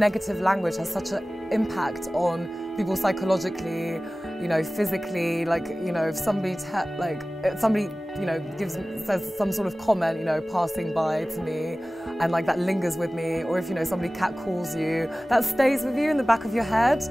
negative language has such an impact on people psychologically, you know, physically. Like, you know, if somebody like if somebody, you know, gives says some sort of comment, you know, passing by to me, and like that lingers with me, or if you know somebody cat calls you, that stays with you in the back of your head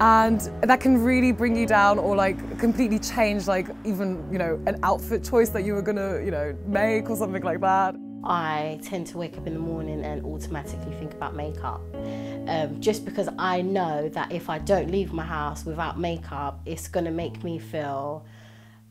and that can really bring you down or like completely change like even you know an outfit choice that you were gonna you know make or something like that I tend to wake up in the morning and automatically think about makeup. Um, just because I know that if I don't leave my house without makeup, it's going to make me feel,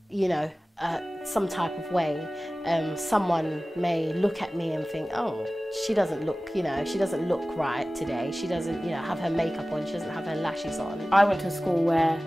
you know, uh, some type of way. Um, someone may look at me and think, oh, she doesn't look, you know, she doesn't look right today. She doesn't, you know, have her makeup on. She doesn't have her lashes on. I went to school where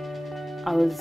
I was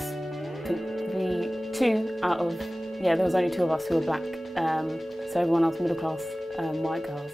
the two out of, yeah, there was only two of us who were black. Um, so everyone else middle class um, white girls.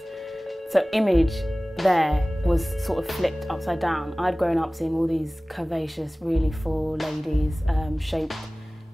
So image there was sort of flipped upside down. I'd grown up seeing all these curvaceous, really full ladies um, shaped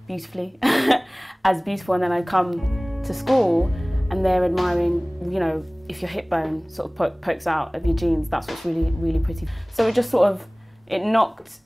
beautifully, as beautiful, and then I come to school and they're admiring, you know, if your hip bone sort of po pokes out of your jeans, that's what's really, really pretty. So it just sort of, it knocked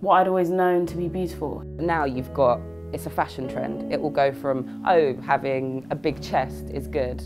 what I'd always known to be beautiful. Now you've got it's a fashion trend. It will go from, oh, having a big chest is good,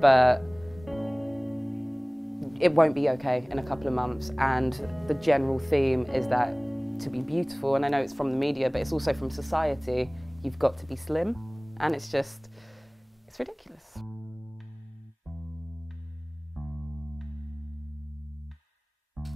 but it won't be okay in a couple of months. And the general theme is that to be beautiful, and I know it's from the media, but it's also from society, you've got to be slim. And it's just, it's ridiculous.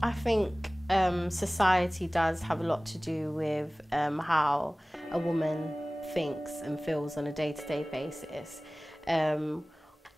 I think um, society does have a lot to do with um, how a woman thinks and feels on a day-to-day -day basis. Um,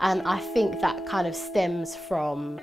and I think that kind of stems from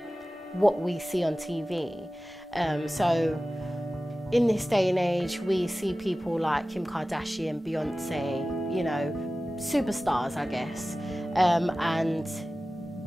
what we see on TV. Um, so in this day and age, we see people like Kim Kardashian, Beyonce, you know, superstars, I guess. Um, and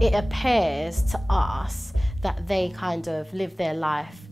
it appears to us that they kind of live their life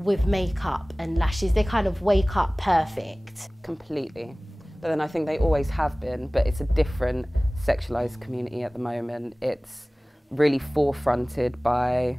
with makeup and lashes. They kind of wake up perfect. Completely. But then I think they always have been, but it's a different sexualized community at the moment. It's really forefronted by,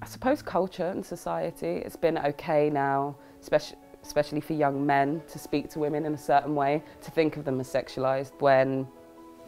I suppose, culture and society. It's been okay now, especially especially for young men to speak to women in a certain way, to think of them as sexualized when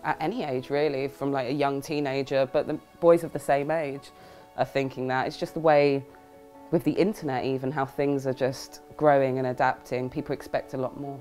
at any age really, from like a young teenager, but the boys of the same age are thinking that. It's just the way with the internet even, how things are just growing and adapting, people expect a lot more.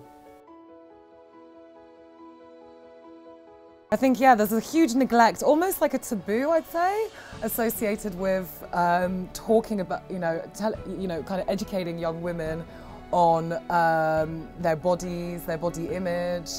I think, yeah, there's a huge neglect, almost like a taboo, I'd say, associated with um, talking about, you know, you know, kind of educating young women on um, their bodies, their body image,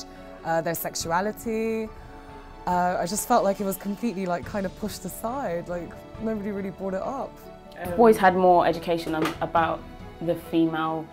uh, their sexuality. Uh, I just felt like it was completely like kind of pushed aside, like nobody really brought it up. Um, Boys had more education about the female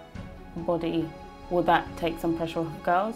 body. Would that take some pressure off girls?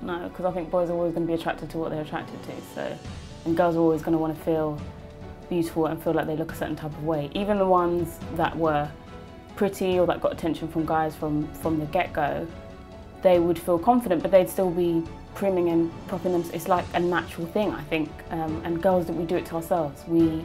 No, because I think boys are always going to be attracted to what they're attracted to. So, and girls are always going to want to feel beautiful and feel like they look a certain type of way. Even the ones that were pretty or that got attention from guys from, from the get-go, they would feel confident, but they'd still be priming and propping them. It's like a natural thing, I think. Um, and girls, that we do it to ourselves. We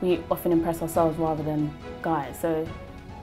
we often impress ourselves rather than guys. So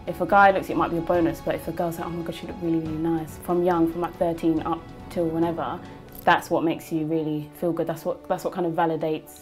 if a guy looks, it might be a bonus, but if a girl's like, oh my god, you look really, really nice, from young, from like 13 up till whenever, that's what makes you really feel good. That's what, that's what kind of validates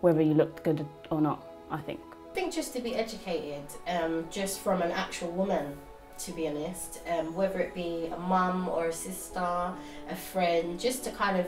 whether you looked good or not, I think. I think just to be educated, um, just from an actual woman, to be honest, um, whether it be a mum or a sister, a friend, just to kind of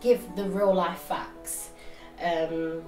give the real life facts. Um,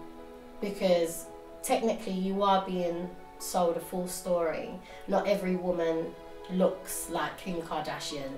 because technically you are being sold a full story. Not every woman looks like Kim Kardashian,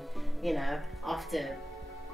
you know, after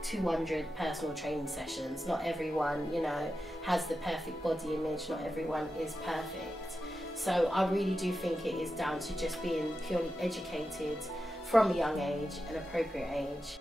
200 personal training sessions. Not everyone, you know, has the perfect body image. Not everyone is perfect. So I really do think it is down to just being purely educated from a young age, an appropriate age.